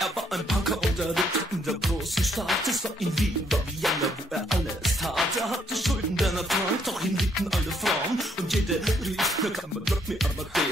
Er war ein Punker und er lebte der großen Stadt. Es war in Wien, war Vienna, wo er alles tat. Er hatte Schulden, denn er doch ihn liebten alle Frauen. Und jede rief.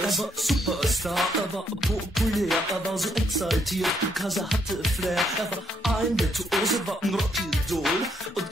Er war Superstar, er war populär, er war so exaltiert, because er hatte Flair. Er war ein Virtuose, war ein Rockidol. Und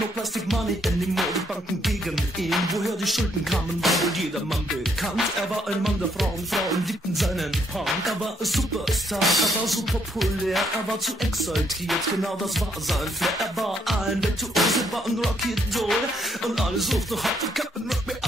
No Plastic Money anymore, die Banken gegen ihn. Woher die Schulden kamen, war wohl jedermann bekannt. Er war ein Mann der Frauen, Frauen liebten seinen Punk. Er war ein Superstar, er war so populär Er war zu exaltiert, genau das war sein Flair. Er war ein Virtuose, war ein Rocky Doll. Und alle suchten noch heute Captain Rock me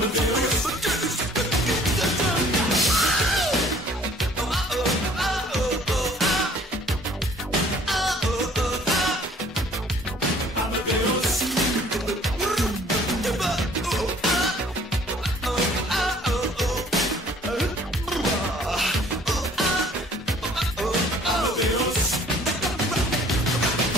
I'm a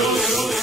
roll, roll, roll.